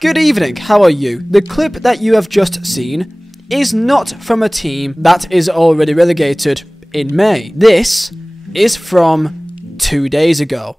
Good evening, how are you? The clip that you have just seen is not from a team that is already relegated in May. This is from two days ago,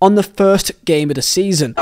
on the first game of the season.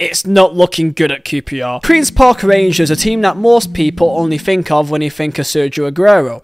It's not looking good at QPR. Queen's Park Rangers, a team that most people only think of when you think of Sergio Aguero.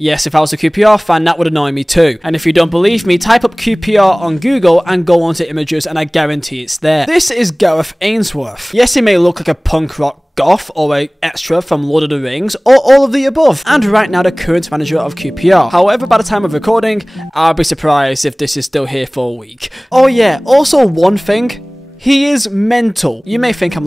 Yes, if I was a QPR fan, that would annoy me too. And if you don't believe me, type up QPR on Google and go onto images and I guarantee it's there. This is Gareth Ainsworth. Yes, he may look like a punk rock goth or a extra from Lord of the Rings or all of the above and right now the current manager of QPR. However, by the time of recording, I'll be surprised if this is still here for a week. Oh yeah, also one thing, he is mental. You may think I'm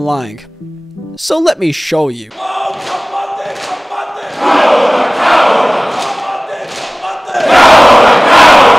lying. So let me show you.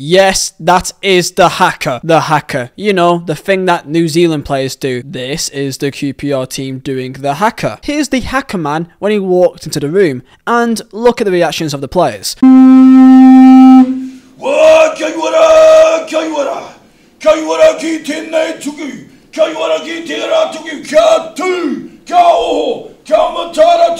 Yes, that is the haka. The haka. You know, the thing that New Zealand players do. This is the QPR team doing the haka. Here's the haka man when he walked into the room, and look at the reactions of the players. 와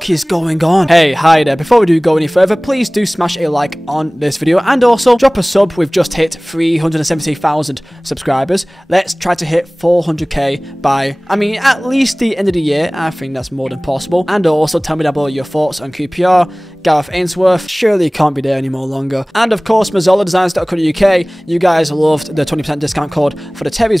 fuck is going on? Hey, hi there. Before we do go any further, please do smash a like on this video and also drop a sub. We've just hit 370,000 subscribers. Let's try to hit 400k by, I mean, at least the end of the year. I think that's more than possible. And also tell me down below your thoughts on QPR, Gareth Ainsworth. Surely can't be there anymore longer. And of course, MezzalaDesigns.co.uk. You guys loved the 20% discount code for the Terry's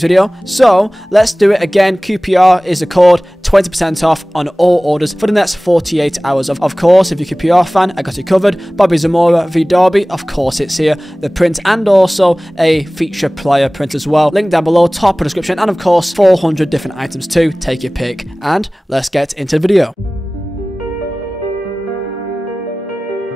video. So let's do it again. QPR is the code, 20% off on all orders for the next 48 hours. Of, of course, if you're a QPR fan, I got you covered. Bobby Zamora v Derby, of course it's here. The print and also a feature player print as well. Link down below, top of the description, and of course 400 different items too. Take your pick. And let's get into the video.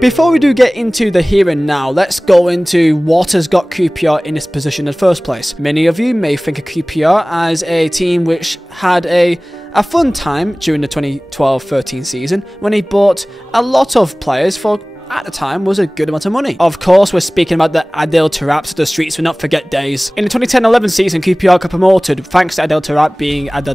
Before we do get into the here and now, let's go into what has got QPR in this position in the first place. Many of you may think of QPR as a team which had a, a fun time during the 2012-13 season when he bought a lot of players for at the time was a good amount of money. Of course, we're speaking about the Adel Taarabt, the streets will not forget days. In the 2010-11 season, QPR got promoted thanks to Adel Taarabt being Adel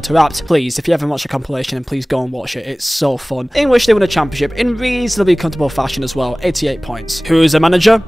Taarabt. Please, if you haven't watched the compilation, then please go and watch it. It's so fun. In which they won a championship in reasonably comfortable fashion as well, 88 points. Who is the manager?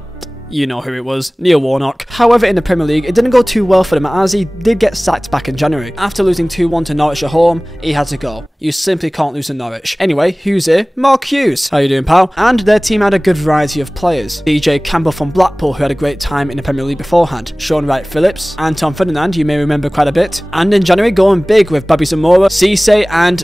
You know who it was, Neil Warnock. However, in the Premier League, it didn't go too well for him as he did get sacked back in January. After losing 2-1 to Norwich at home, he had to go. You simply can't lose to Norwich. Anyway, who's here? Mark Hughes. How you doing, pal? And their team had a good variety of players. DJ Campbell from Blackpool, who had a great time in the Premier League beforehand. Shaun Wright-Phillips, and Anton Ferdinand, you may remember quite a bit. And in January, going big with Bobby Zamora, Cisse, and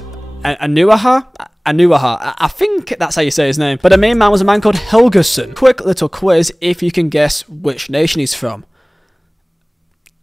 Onuoha? Onuoha. I think that's how you say his name. But the main man was a man called Helguson. Quick little quiz if you can guess which nation he's from.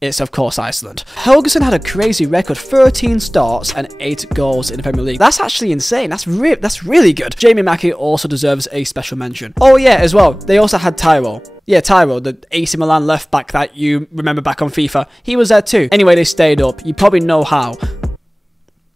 It's of course Iceland. Helguson had a crazy record, 13 starts and 8 goals in the Premier League. That's actually insane. That's re that's really good. Jamie Mackie also deserves a special mention. Oh yeah, as well, they also had Tyrell. Yeah, Tyrell, the AC Milan left back that you remember back on FIFA. He was there too. Anyway, they stayed up. You probably know how.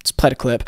Let's play the clip.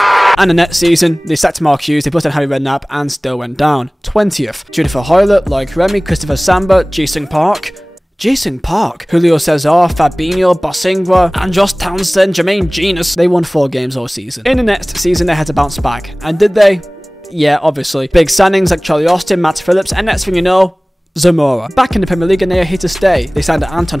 And the next season, they sacked Mark Hughes, they put in Harry Redknapp and still went down. 20th. Junior Hoilett, Loic Remy, Christopher Samba, Ji-sung Park. Ji-sung Park, Julio Cesar, Fabinho, Bosingwa, Andros Townsend, Jermaine Jenas. They won four games all season. In the next season, they had to bounce back. And did they? Yeah, obviously. Big signings like Charlie Austin, Matt Phillips, and next thing you know, Zamora. Back in the Premier League and they are here to stay. They signed Anton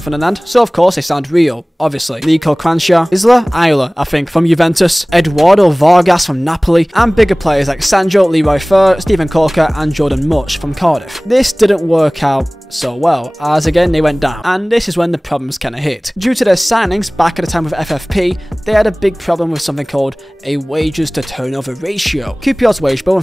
Ferdinand, so of course they signed Rio, obviously. Nico Kranjcar, Isla, Isla, I think, from Juventus, Eduardo Vargas from Napoli, and bigger players like Sandro, Leroy Fer, Steven Caulker, and Jordon Mutch from Cardiff. This didn't work out so well, as again they went down, and this is when the problems kinda hit. Due to their signings back at the time of FFP, they had a big problem with something called a wages to turnover ratio. QPR's wage bill in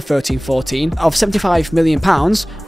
13-14 of £75 million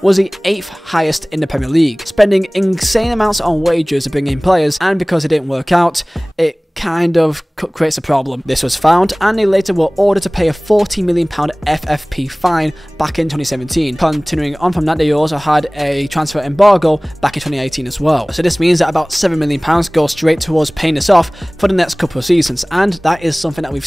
was the 8th highest in the Premier League, spending insane amounts on wages to bring in players, and because it didn't work out, it kind of creates a problem. This was found and they later were ordered to pay a £40 million FFP fine back in 2017. Continuing on from that, they also had a transfer embargo back in 2018 as well. So this means that about £7 million go straight towards paying this off for the next couple of seasons, and that is something that we've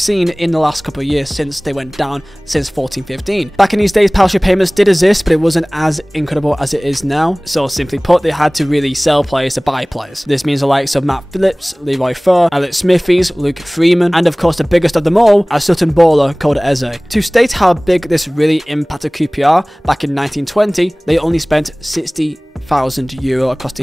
seen in the last couple of years since they went down since 14-15. Back in these days, power payments did exist, but it wasn't as incredible as it is now. So simply put, they had to really sell players to buy players. This means the likes of Matt Phillips, Leroy Fer, Alex Smithies, Luke Freeman, and of course the biggest of them all, a Sutton baller called Eze. To state how big this really impacted QPR, back in 1920, they only spent 60 thousand euro across the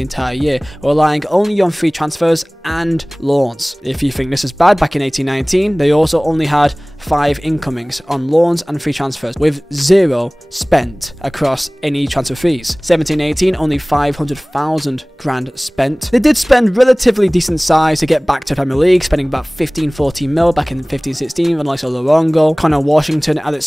entire year, relying only on free transfers and loans. If you think this is bad, back in 1819, they also only had five incomings on loans and free transfers, with zero spent across any transfer fees. 1718, only 500,000 grand spent. They did spend relatively decent size to get back to Premier League, spending about 15, 14 mil back in 15-16 on like Luongo, Conor Washington, Alex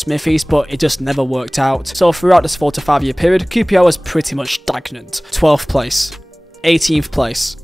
Smithies, but it just never worked out. So throughout this four to five year period, QPR was pretty much stagnant. 12th place, 18th place,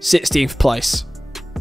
16th place,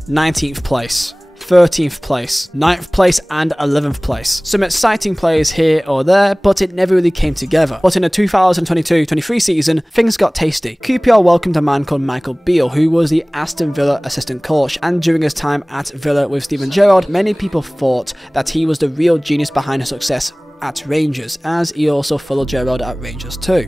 19th place, 13th place, 9th place and 11th place. Some exciting players here or there, but it never really came together. But in the 2022-23 season, things got tasty. QPR welcomed a man called Michael Beale, who was the Aston Villa assistant coach, and during his time at Villa with Steven Gerrard, many people thought that he was the real genius behind his success at Rangers, as he also followed Gerrard at Rangers too.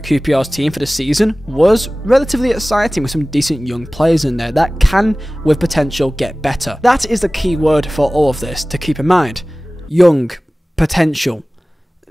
QPR's team for the season was relatively exciting with some decent young players in there that can, with potential, get better. That is the key word for all of this to keep in mind. Young, potential,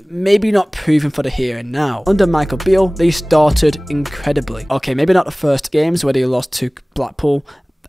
maybe not proven for the here and now. Under Michael Beale, they started incredibly. Okay, maybe not the first games where they lost to Blackpool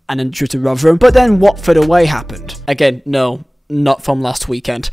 and then drew to Rotherham, but then Watford away happened. Again, no, not from last weekend.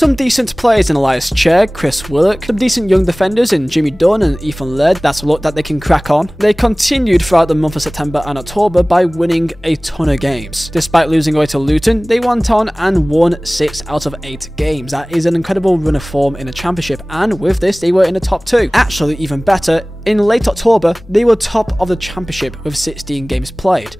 Some decent players in Ilias Chair, Chris Willock, some decent young defenders in Jimmy Dunne and Ethan Laird that's looked that they can crack on. They continued throughout the month of September and October by winning a ton of games. Despite losing away to Luton, they went on and won 6 out of 8 games. That is an incredible run of form in the championship and with this they were in the top 2. Actually even better, in late October, they were top of the championship with 16 games played,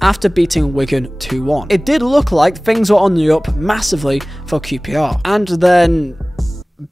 after beating Wigan 2-1. It did look like things were on the up massively for QPR, and then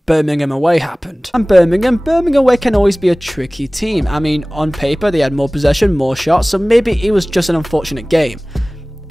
Birmingham away happened. And Birmingham, Birmingham away can always be a tricky team. I mean, on paper, they had more possession, more shots, so maybe it was just an unfortunate game.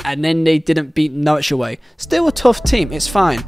And then they didn't beat Norwich away. Still a tough team, it's fine.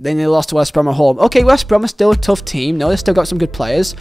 Then they lost to West Brom at home. Okay, West Brom is still a tough team. No, they still got some good players.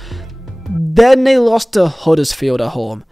Then they lost to Huddersfield at home.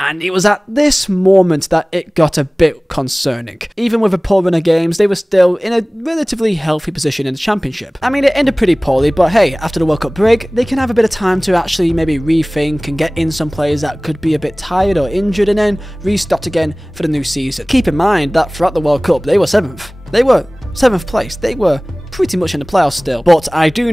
And it was at this moment that it got a bit concerning. Even with a poor run of games, they were still in a relatively healthy position in the championship. I mean, it ended pretty poorly, but hey, after the World Cup break, they can have a bit of time to actually maybe rethink and get in some players that could be a bit tired or injured and then restart again for the new season. Keep in mind that throughout the World Cup, they were 7th. They were 7th place. They were pretty much in the playoffs still. But I do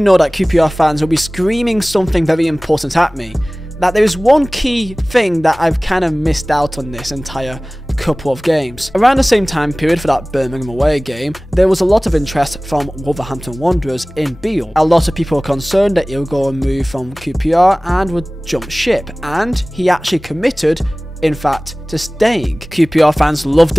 know that QPR fans will be screaming something very important at me. That there is one key thing that I've kind of missed out on this entire couple of games. Around the same time period for that Birmingham away game, there was a lot of interest from Wolverhampton Wanderers in Beale. A lot of people were concerned that he'll go and move from QPR and would jump ship, and he actually committed in fact, to staying. QPR fans loved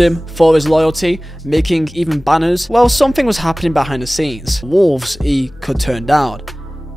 him for his loyalty, making even banners. Well, something was happening behind the scenes. Wolves he could turn down.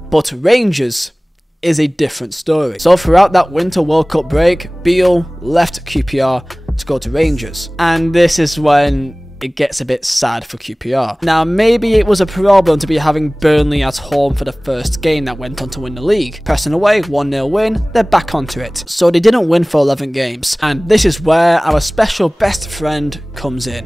But Rangers is a different story. So throughout that Winter World Cup break, Beale left QPR to go to Rangers. And this is when it gets a bit sad for QPR. Now, maybe it was a problem to be having Burnley at home for the first game that went on to win the league. Preston away, 1-0 win, they're back onto it. So they didn't win for 11 games. And this is where our special best friend comes in.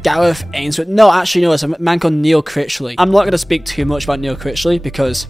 Gareth Ainsworth. No, actually, no, it's a man called Neil Critchley. I'm not going to speak too much about Neil Critchley because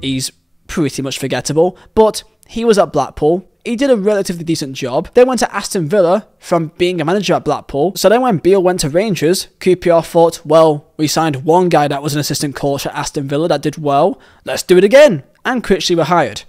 he's pretty much forgettable. But he was at Blackpool he did a relatively decent job. Then went to Aston Villa from being a manager at Blackpool. So then when Beale went to Rangers, QPR thought, well, we signed one guy that was an assistant coach at Aston Villa that did well. Let's do it again. And Critchley were hired.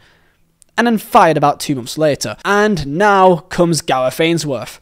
And then fired about two months later. And now comes Gareth Ainsworth.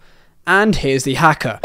And here's the haka.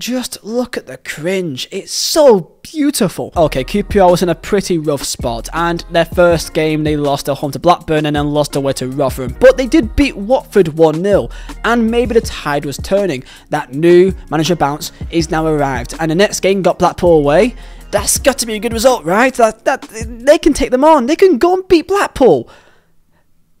Just look at the cringe. It's so beautiful. Okay, QPR was in a pretty rough spot, and their first game they lost at home to Blackburn and then lost away to Rotherham. But they did beat Watford 1-0, and maybe the tide was turning. That new manager bounce is now arrived, and the next game got Blackpool away. That's got to be a good result, right? That, that They can take them on. They can go and beat Blackpool.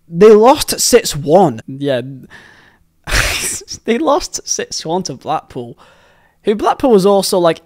They lost 6-1. Yeah. they lost 6-1 to Blackpool who Blackpool was also like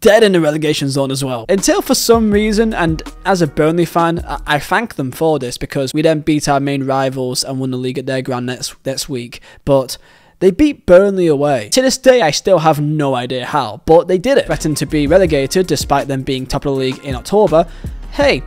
dead in the relegation zone as well. Until for some reason, and as a Burnley fan, I, I thank them for this because we then beat our main rivals and won the league at their ground next, next week. But they beat Burnley away. To this day, I still have no idea how, but they did it. Threatened to be relegated despite them being top of the league in October. Hey,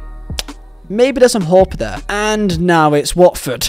maybe there's some hope there. And now it's Watford.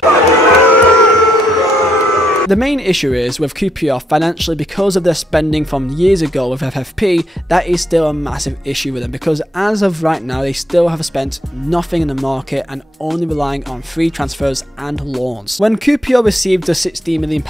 The main issue is with QPR financially because of their spending from years ago with FFP, that is still a massive issue with them because as of right now they still have spent nothing in the market and only relying on free transfers and loans. When QPR received the £16 million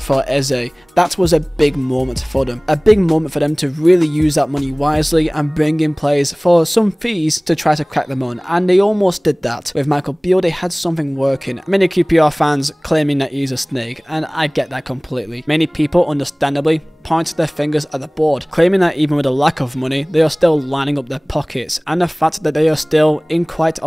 for Eze, that was a big moment for them. A big moment for them to really use that money wisely and bring in players for some fees to try to crack them on and they almost did that. With Michael Beale they had something working. Many QPR fans claiming that he's a snake and I get that completely. Many people, understandably, point their fingers at the board, claiming that even with a lack of money, they are still lining up their pockets, and the fact that they are still in quite a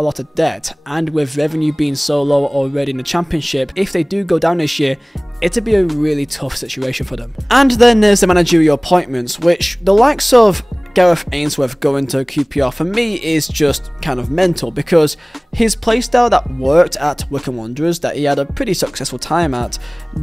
lot of debt, and with revenue being so low already in the championship, if they do go down this year, it'd be a really tough situation for them. And then there's the managerial appointments, which the likes of Gareth Ainsworth going to QPR for me is just kind of mental because his playstyle that worked at Wycombe Wanderers, that he had a pretty successful time at,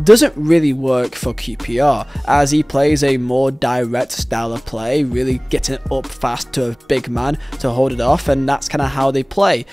doesn't really work for QPR as he plays a more direct style of play, really getting up fast to a big man to hold it off, and that's kind of how they play.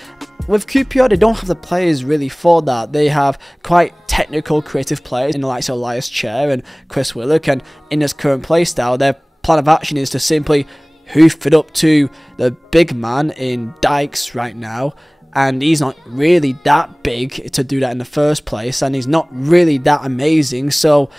With QPR, they don't have the players really for that. They have quite technical, creative players in the likes of Ilias Chair and Chris Willock, and in his current playstyle, their plan of action is to simply hoof it up to the big man in Dykes right now. And he's not really that big to do that in the first place, and he's not really that amazing. So,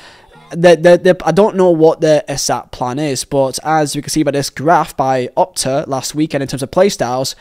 the, the, the, I don't know what the exact plan is, but as we can see by this graph by Opta last weekend in terms of playstyles,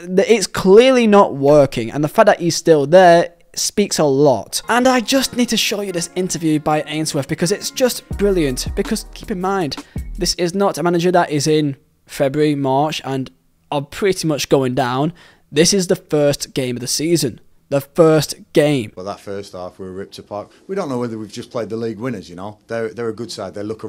it's clearly not working. And the fact that he's still there speaks a lot. And I just need to show you this interview by Ainsworth because it's just brilliant. Because keep in mind, this is not a manager that is in February, March, and are pretty much going down. This is the first game of the season. The first game. Well, that first half we were ripped apart. We don't know whether we've just played the league winners. You know, they're they're a good side. They look a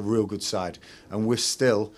real good side, and we're still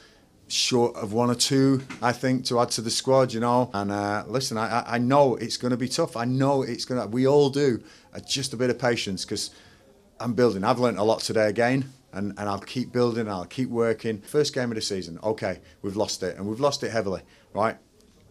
short of one or two, I think, to add to the squad, you know. And uh, listen, I, I know it's going to be tough. I know it's going to, we all do. Uh, just a bit of patience because I'm building. I've learnt a lot today again and, and I'll keep building, I'll keep working. First game of the season, okay, we've lost it, and we've lost it heavily, right?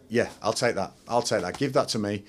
Yeah, I'll take that. I'll take that. Give that to me.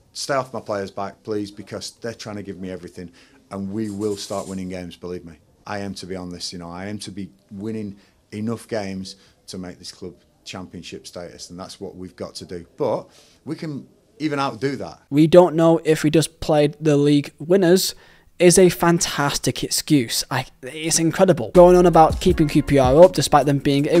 Stay off my players' back, please, because they're trying to give me everything, and we will start winning games, believe me. I am to be on this, you know, I am to be winning enough games to make this club championship status, and that's what we've got to do. But we can even outdo that. We don't know if we just played the league winners is a fantastic excuse. I, it's incredible. Going on about keeping QPR up despite them being a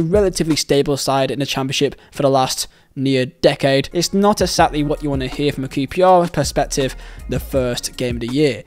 relatively stable side in the championship for the last near decade. It's not exactly what you want to hear from a QPR perspective the first game of the year.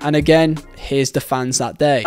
And again, here's the fans that day.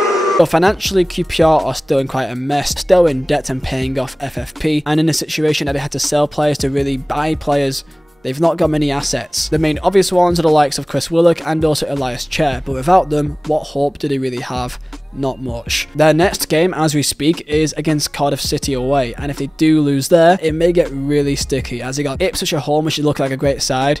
But financially, QPR are still in quite a mess, still in debt and paying off FFP, and in a situation that they had to sell players to really buy players They've not got many assets. The main obvious ones are the likes of Chris Willock and also Ilias Chair, but without them, what hope do they really have? Not much. Their next game, as we speak, is against Cardiff City away, and if they do lose there, it may get really sticky, as they got Ipswich at home, which look like a great side,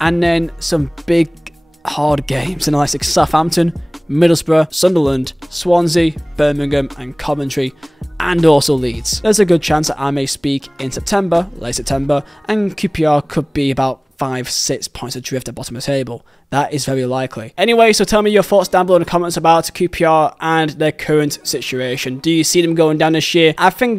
and then some big hard games likes of Southampton, Middlesbrough, Sunderland, Swansea, Birmingham, and Coventry, and also Leeds. There's a good chance that I may speak in September, late September, and QPR could be about five, six points adrift at the bottom of the table. That is very likely. Anyway, so tell me your thoughts down below in the comments about QPR and their current situation. Do you see them going down this year? I think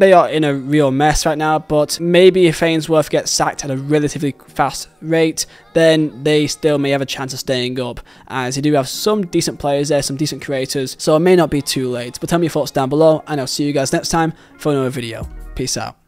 they are in a real mess right now, but maybe if Ainsworth gets sacked at a relatively fast rate, then they still may have a chance of staying up, as they do have some decent players there, some decent creators, so it may not be too late. But tell me your thoughts down below, and I'll see you guys next time for another video. Peace out.